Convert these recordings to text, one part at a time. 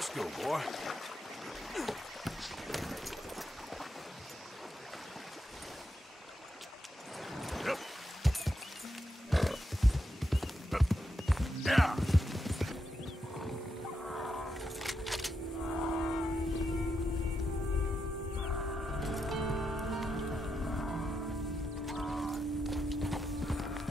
Let's go, boy.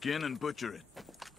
Skin and butcher it.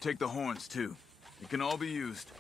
Take the horns, too. It can all be used.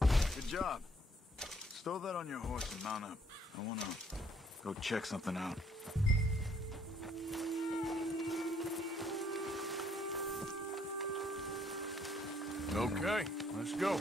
Good job. Stow that on your horse and mount up. I wanna go check something out. Okay, let's go.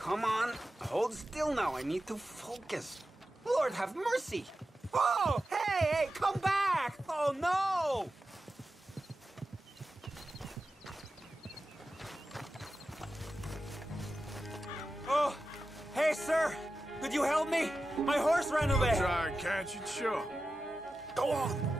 Come on, hold still now. I need to focus. Lord have mercy. Oh, hey, hey, come back. Oh, no. Oh, hey, sir. Could you help me? My horse ran away. Try catch it, sure. Go on.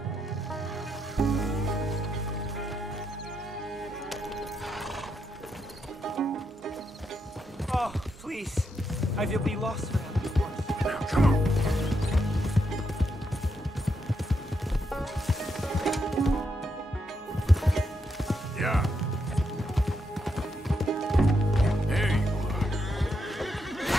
Please. I will be lost without horse. Now, come on.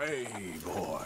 Hey, boy.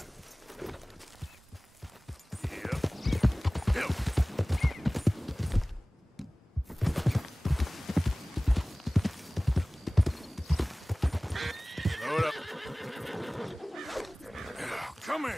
Come here.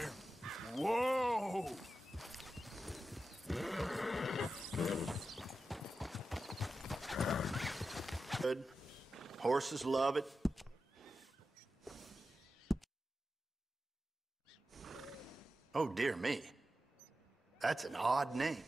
Whoa. Good. Horses love it. Oh, dear me. That's an odd name.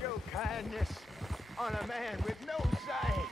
Show kindness on a man with no sight.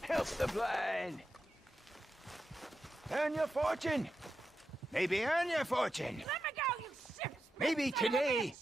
Help the blind. Earn your fortune. Maybe earn your fortune. Let me go, you sick Maybe son of today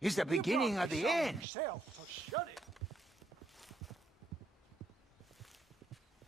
is the beginning of the end. Yourself, so shut it.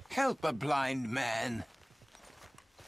Help a blind man.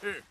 Here.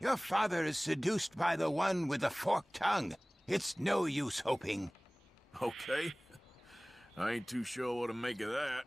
Your father is seduced by the one with the forked tongue. It's no use hoping. Okay. I ain't too sure what to make of that.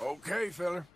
Okay, fella.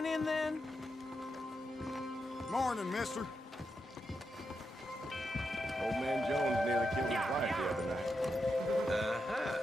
Going in then? Morning, mister. Old man Jones nearly killed his wife the other night. Uh-huh.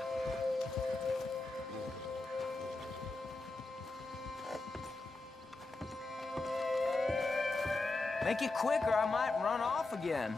Make it quick or I might run off again.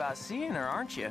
About seeing her, aren't you?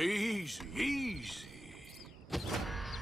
Easy, easy.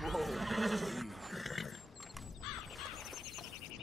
Whoa.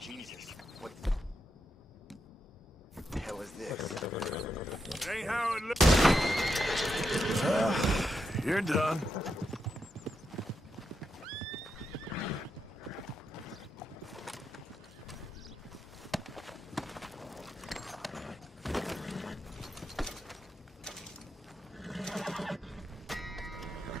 Jesus, what the hell is this? It ain't how it looks. you're done.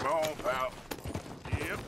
Come on, pal. Yep.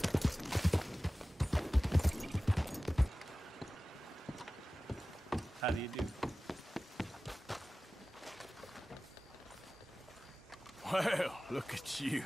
How do you do? Well, look at you.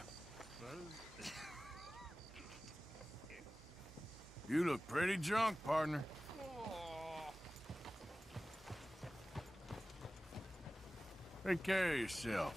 You look pretty drunk, partner. Take care of yourself.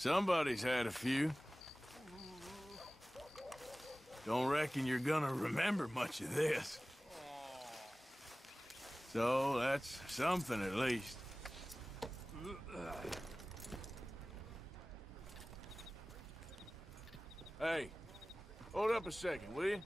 Somebody's had a few. Don't reckon you're gonna remember much of this. So that's something at least. Hey, hold up a second, will you?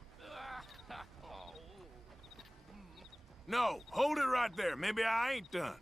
No, hold it right there. Maybe I ain't done.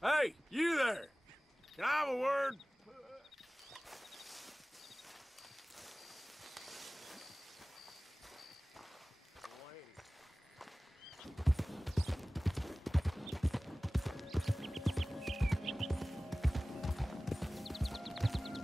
Hey, you there! Can I have a word?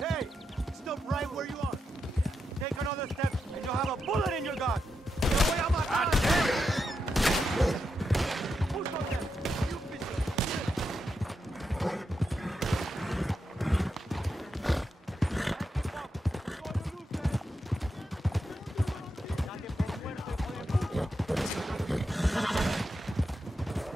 Hey! Stop right where you are! Take another step, and you'll have a bullet in your gun. Te voy a matar. Justo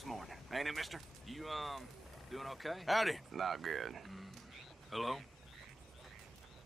Nice morning, ain't it, mister? You, um, doing okay? Howdy. Not good. Hello?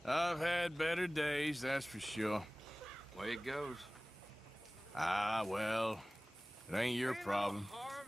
I've had better days, that's for sure. Way it goes. Ah, well, it ain't your problem.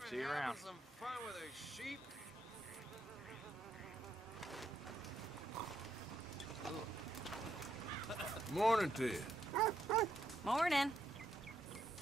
See you around. Some fun with a sheep. Morning to you. Morning.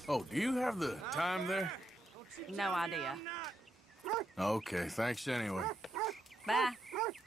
Oh, do you have the time there? No idea. Okay, thanks anyway. Bye.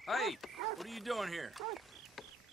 Hey, what are you doing here?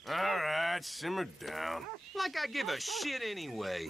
All right, simmer down. Like I give a shit anyway.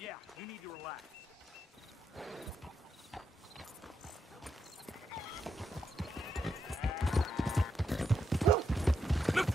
Yeah, you need to relax.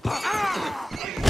Pass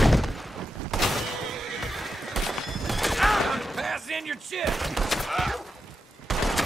in your chip.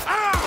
Oh,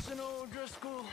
Once an O'Driscoll,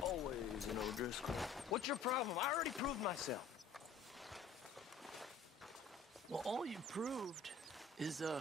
always an O'Driscoll. What's your problem? I already proved myself. Well, all you proved is, uh,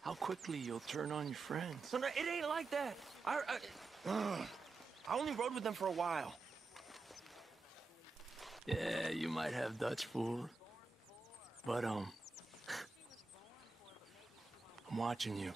how quickly you'll turn on your friends. So no, it ain't like that. I, I, I only rode with them for a while. Yeah, you might have Dutch fooled. But, um, I'm watching you.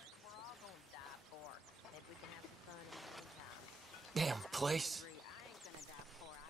Damn place.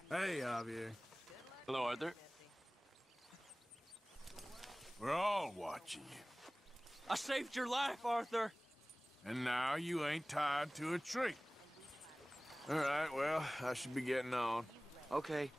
Hey, Javier. Hello, Arthur. We're all watching you. I saved your life, Arthur. And now you ain't tied to a tree. All right, well, I should be getting on. Okay.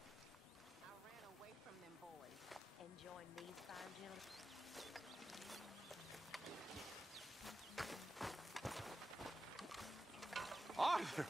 Arthur!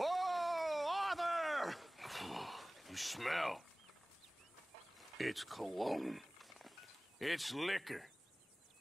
Oh, Arthur! You smell. It's cologne. It's liquor.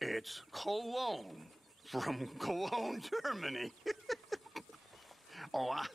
It's cologne from Cologne, Germany. oh, I,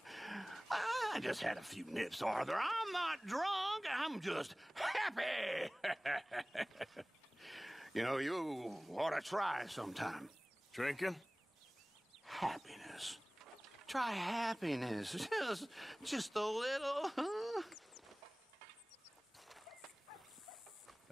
I just had a few nips, Arthur. I'm not drunk. I'm just happy. you know, you ought to try sometime. Drinking? Happiness. Try happiness. Just, just a little. Huh?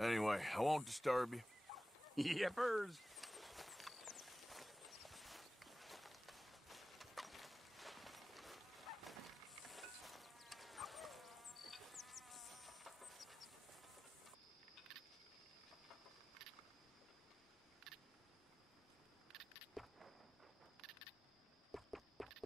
Anyway, I won't disturb you. Yippers.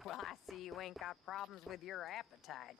Well, I see you ain't got problems with your appetite.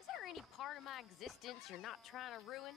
Is there any part of my existence you're not trying to ruin?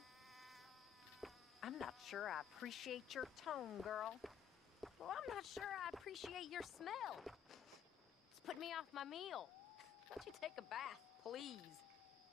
I'm not sure I appreciate your tone, girl. Well, I'm not sure I appreciate your smell. It's putting me off my meal. Why don't you take a bath, please?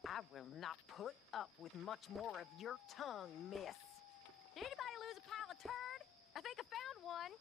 I will not put up with much more of your tongue, miss. Did anybody lose a pile of turd? I think I found one.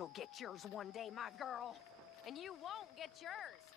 You'll get yours one day, my girl. And you won't get yours.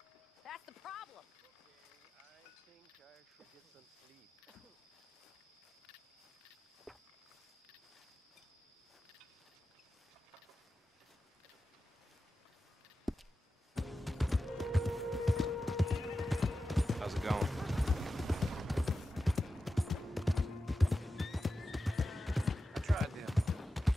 That's the problem.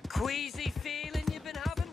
That queasy feeling you've been having?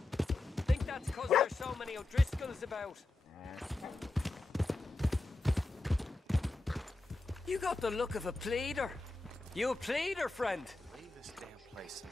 Think that's because there's so many O'Driscolls about? You got the look of a pleader. You a pleader, friend? Leave this damn place in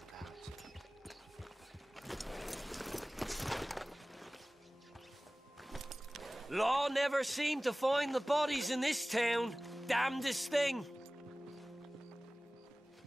Law never seemed to find the bodies in this town. Damnedest thing.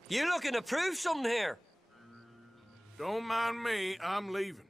You looking to prove something here? Don't mind me, I'm leaving.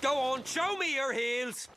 Go on, show me your heels.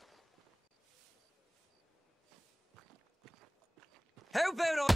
How about I...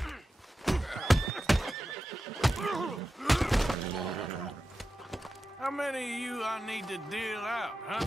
How many of you I need to deal out, huh?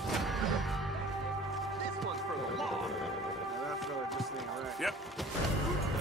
This one's for the law. That fella just ain't right.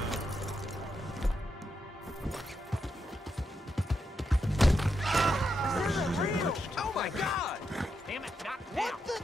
Yep. Oh my god! Damn it, not what the?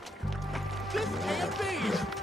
This can't be!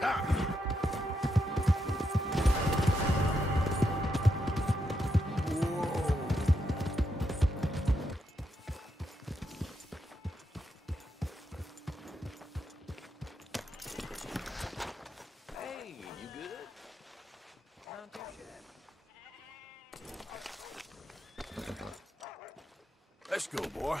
Let's go, boy.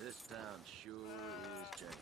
This town sure is changing.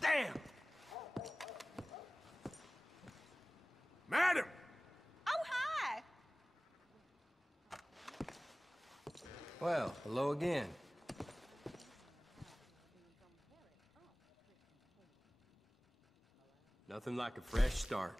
Damn! Madam! Oh, hi! Well, hello again. Nothing like a fresh start.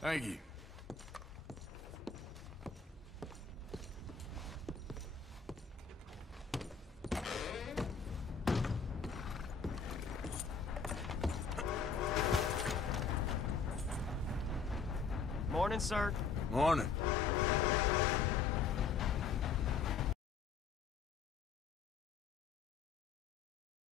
Thank you. Sir. Morning.